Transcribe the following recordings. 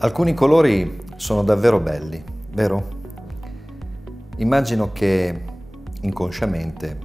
Alcuni colori sono davvero belli, vero? Immagino che inconsciamente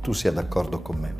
tu sia d'accordo con me.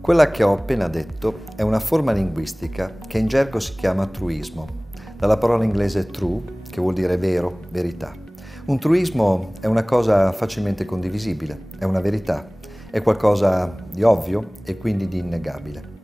Quella che ho appena detto è una forma linguistica che in gergo si chiama truismo, dalla parola inglese true, che vuol dire vero, verità. Un truismo è una cosa facilmente condivisibile, è una verità, è qualcosa di ovvio e quindi di innegabile.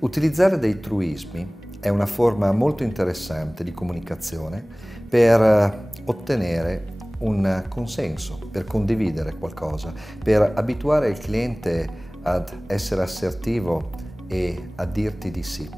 Utilizzare dei truismi è una forma molto interessante di comunicazione per eh, ottenere un consenso, per condividere qualcosa, per abituare il cliente ad essere assertivo e a dirti di sì.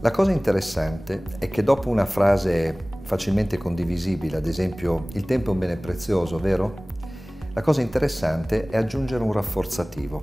La cosa interessante è che dopo una frase facilmente condivisibile, ad esempio il tempo è un bene prezioso, vero? La cosa interessante è aggiungere un rafforzativo.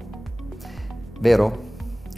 Vero?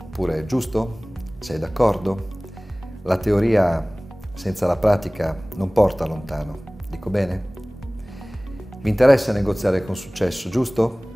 Oppure giusto? Sei d'accordo? La teoria senza la pratica non porta lontano, dico bene? Mi interessa negoziare con successo, giusto?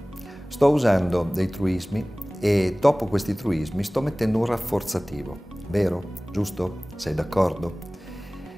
Sto usando dei truismi e dopo questi truismi sto mettendo un rafforzativo, vero? Giusto? Sei d'accordo?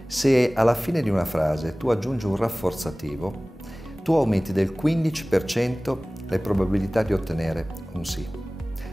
Se alla fine di una frase tu aggiungi un rafforzativo, tu aumenti del 15% le probabilità di ottenere un sì.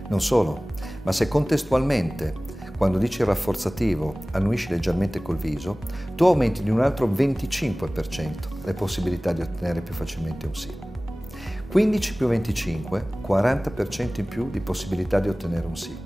Non solo, ma se contestualmente quando dici il rafforzativo annuisci leggermente col viso, tu aumenti di un altro 25% le possibilità di ottenere più facilmente un sì. 15 più 25, 40% in più di possibilità di ottenere un sì.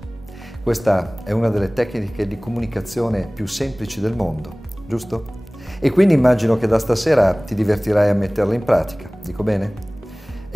Questa è una delle tecniche di comunicazione più semplici del mondo, giusto? E quindi immagino che da stasera ti divertirai a metterla in pratica, dico bene?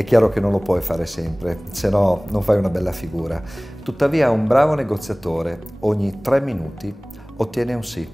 È chiaro che non lo puoi fare sempre, se no non fai una bella figura. Tuttavia un bravo negoziatore ogni tre minuti ottiene un sì,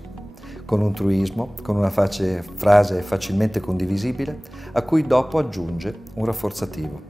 con un truismo, con una face, frase facilmente condivisibile, a cui dopo aggiunge un rafforzativo.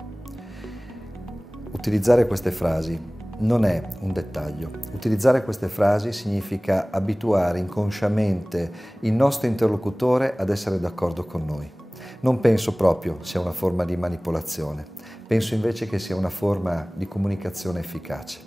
Utilizzare queste frasi non è un dettaglio. Utilizzare queste frasi significa abituare inconsciamente il nostro interlocutore ad essere d'accordo con noi. Non penso proprio sia una forma di manipolazione, penso invece che sia una forma di comunicazione efficace.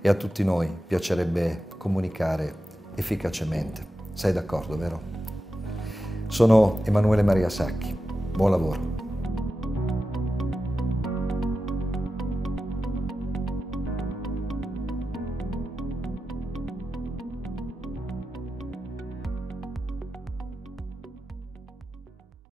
E a tutti noi piacerebbe comunicare efficacemente. Sei d'accordo, vero? Sono Emanuele Maria Sacchi. Buon lavoro.